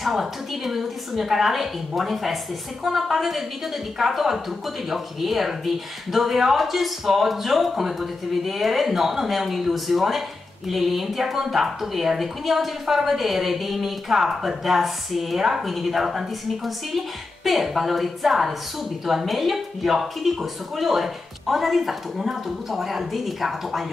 Ciao a tutti, benvenuti sul mio canale e buone feste! Seconda parte del video dedicato al trucco degli occhi verdi, dove oggi sfoggio, come potete vedere, no, non è un'illusione, le lenti a contatto verde quindi oggi vi farò vedere dei make up da sera quindi vi darò tantissimi consigli per valorizzare subito al meglio gli occhi di questo colore ho realizzato un auto tutorial dedicato agli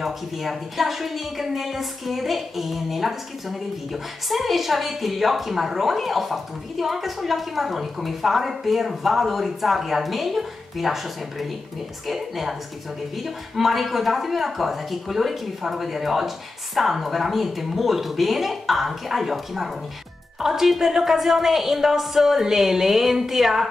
occhi verdi. Lascio il link nelle schede e nella descrizione del video. Se invece avete gli occhi marroni ho fatto un video anche sugli occhi marroni come fare per valorizzarli al meglio. Vi lascio sempre il link nelle schede nella descrizione del video. Ma ricordatevi una cosa che i colori che vi farò vedere oggi stanno veramente molto bene anche agli occhi marroni Oggi per l'occasione indosso le lenti a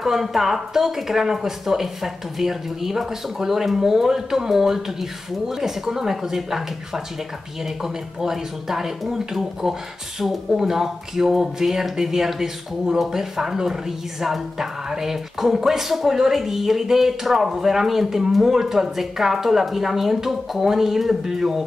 contatto che creano questo effetto verde oliva, questo è un colore molto molto diffuso che secondo me è così anche più facile capire come può risultare un trucco su un occhio verde verde scuro per farlo risaltare. Con questo colore di iride trovo veramente molto azzeccato l'abbinamento con il blu,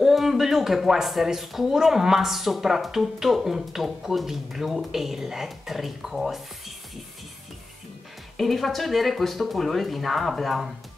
un blu che può essere scuro ma soprattutto un tocco di blu elettrico. Sì sì sì sì sì. E vi faccio vedere questo colore di Nabla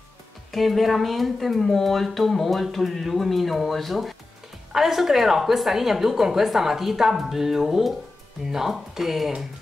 che è veramente molto molto luminoso. Adesso creerò questa linea blu con questa matita blu notte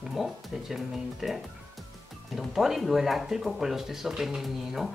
sfumo leggermente un po' di blu elettrico con lo stesso pennellino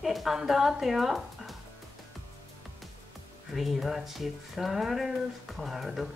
e andate a vivacizzare lo sguardo.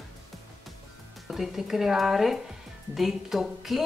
Potete creare dei tocchi.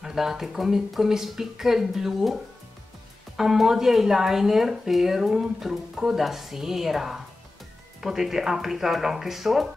Guardate come, come spicca il blu a mo' di eyeliner per un trucco da sera. Potete applicarlo anche sotto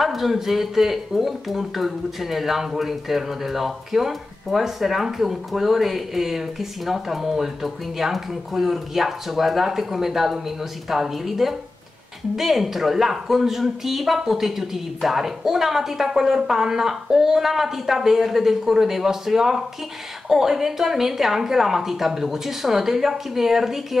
aggiungete un punto luce nell'angolo interno dell'occhio. Può essere anche un colore eh, che si nota molto quindi anche un color ghiaccio. Guardate come dà luminosità all'iride Dentro la congiuntiva potete utilizzare una matita color panna una matita verde del colore dei vostri occhi o eventualmente anche la matita blu. Ci sono degli occhi verdi che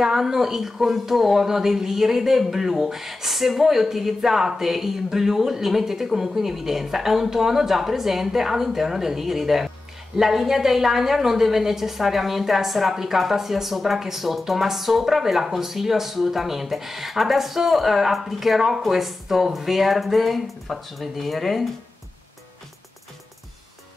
hanno il contorno dell'iride blu. Se voi utilizzate il blu li mettete comunque in evidenza, è un tono già presente all'interno dell'iride. La linea di eyeliner non deve necessariamente essere applicata sia sopra che sotto, ma sopra ve la consiglio assolutamente. Adesso eh, applicherò questo verde, vi faccio vedere.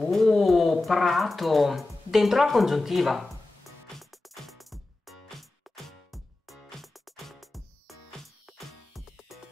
Oh, prato! Dentro la congiuntiva.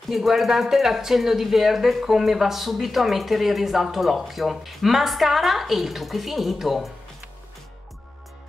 E guardate l'accenno di verde come va subito a mettere in risalto l'occhio. Mascara e il trucco è finito.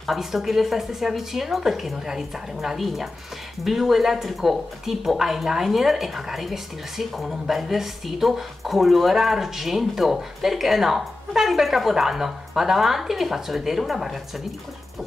Ma visto che le feste si avvicinano perché non realizzare una linea? Blu elettrico tipo eyeliner e magari vestirsi con un bel vestito color argento. Perché no? Magari per capodanno. Vado avanti e vi faccio vedere una variazione di questo trucco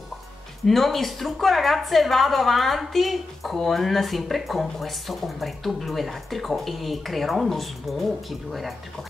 non mi strucco ragazze vado avanti con sempre con questo ombretto blu elettrico e creerò uno smokey blu elettrico.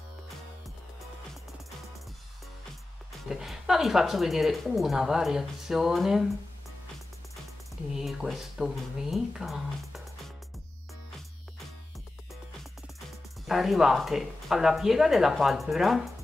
Ma vi faccio vedere una variazione di questo make up arrivate alla piega della palpebra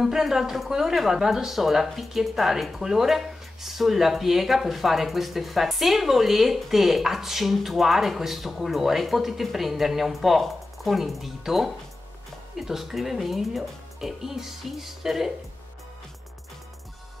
non prendo altro colore vado solo a picchiettare il colore sulla piega per fare questo effetto. Se volete accentuare questo colore potete prenderne un po' con il dito il dito scrive meglio e insistere.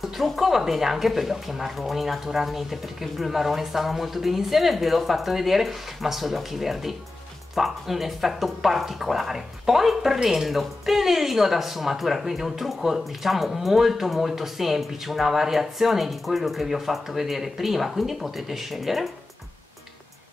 Il trucco va bene anche per gli occhi marroni naturalmente perché il blu e il marrone stanno molto bene insieme ve l'ho fatto vedere ma sugli occhi verdi fa un effetto particolare. Poi prendo pennellino da sfumatura quindi un trucco diciamo molto molto semplice una variazione di quello che vi ho fatto vedere prima quindi potete scegliere.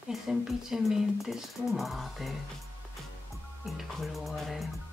E semplicemente sfumate il colore.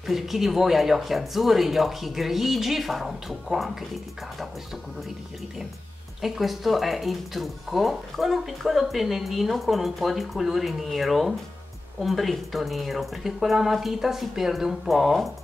Per chi di voi ha gli occhi azzurri gli occhi grigi farò un trucco anche dedicato a questo colore di iride e questo è il trucco. Con un piccolo pennellino con un po' di colore nero ombretto nero perché con la matita si perde un po'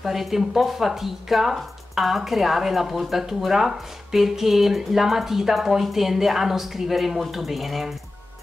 farete un po' fatica a creare la bordatura perché la matita poi tende a non scrivere molto bene.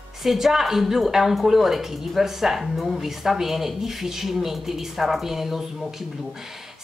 Se già il blu è un colore che di per sé non vi sta bene difficilmente vi starà bene lo smoky blu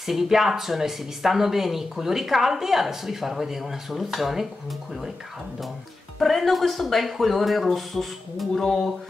se vi piacciono e se vi stanno bene i colori caldi adesso vi farò vedere una soluzione con un colore caldo. Prendo questo bel colore rosso scuro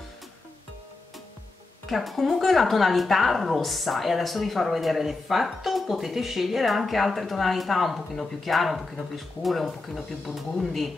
che ha comunque una tonalità rossa e adesso vi farò vedere l'effetto. Potete scegliere anche altre tonalità un pochino più chiare un pochino più scure un pochino più burgundi.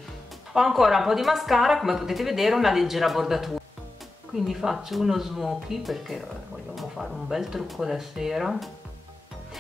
Ho ancora un po' di mascara come potete vedere una leggera bordatura. Quindi faccio uno smoky perché vogliamo fare un bel trucco da sera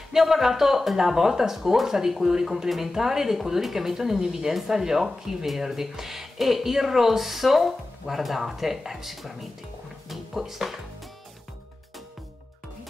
ne ho parlato la volta scorsa dei colori complementari dei colori che mettono in evidenza gli occhi verdi. E il rosso guardate è sicuramente uno di questi.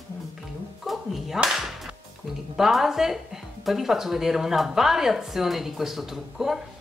Un pilucco via. Quindi base. Poi vi faccio vedere una variazione di questo trucco.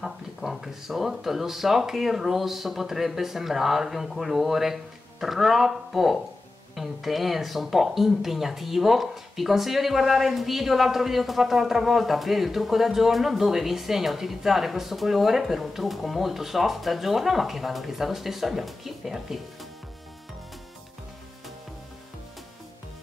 Applico anche sotto. Lo so che il rosso potrebbe sembrarvi un colore troppo intenso, un po' impegnativo vi consiglio di guardare il video, l'altro video che ho fatto l'altra volta per il trucco da giorno dove vi insegno a utilizzare questo colore per un trucco molto soft da giorno ma che valorizza lo stesso gli occhi verdi.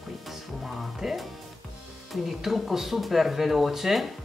Qui sfumate. Quindi trucco super veloce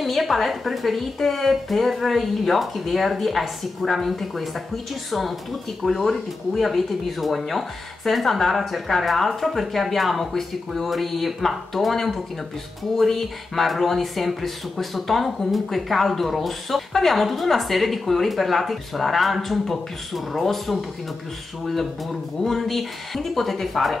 mie palette preferite per gli occhi verdi è sicuramente questa. Qui ci sono tutti i colori di cui avete bisogno senza andare a cercare altro perché abbiamo questi colori mattone un pochino più scuri, marroni sempre su questo tono comunque caldo rosso. Abbiamo tutta una serie di colori perlati sull'arancio, un po' più sul rosso, un pochino più sul burgundi. Quindi potete fare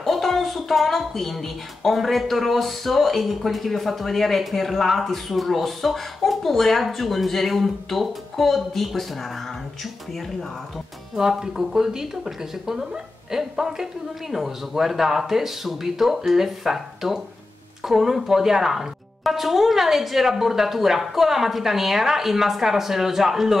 o tono su tono, quindi ombretto rosso e quelli che vi ho fatto vedere perlati sul rosso oppure aggiungere un tocco di questo arancio perlato lo applico col dito perché secondo me è un po' anche più luminoso. Guardate subito l'effetto con un po' di arancio. Faccio una leggera bordatura con la matita nera il mascara se l'ho già lo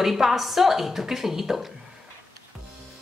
ripasso e il trucco è finito.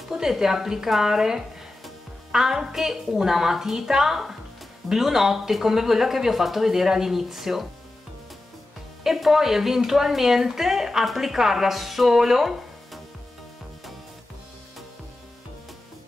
Potete applicare anche una matita blu notte come quella che vi ho fatto vedere all'inizio e poi eventualmente applicarla solo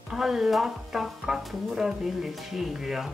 all'attaccatura delle ciglia.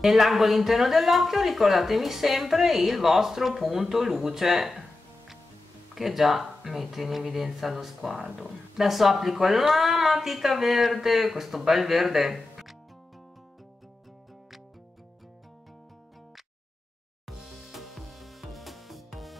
Nell'angolo interno dell'occhio ricordatemi sempre il vostro punto luce che già mette in evidenza lo sguardo. Adesso applico la matita verde questo bel verde.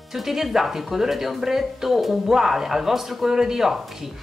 Se utilizzate il colore di ombretto uguale al vostro colore di occhi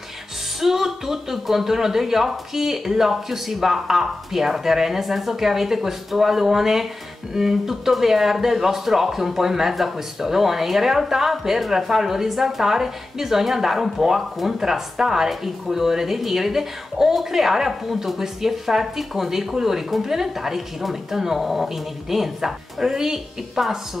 su tutto il contorno degli occhi l'occhio si va a perdere nel senso che avete questo alone mh, mm, tutto verde il vostro occhio un po' in mezzo a questo alone. In realtà per farlo risaltare bisogna andare un po' a contrastare il colore dell'iride o creare appunto questi effetti con dei colori complementari che lo mettono in evidenza. Ripasso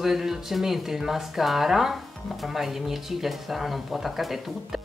velocemente il mascara ma ormai le mie ciglia si saranno un po' attaccate tutte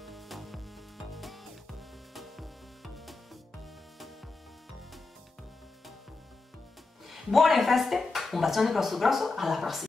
Buone feste, un bacione grosso grosso, alla prossima!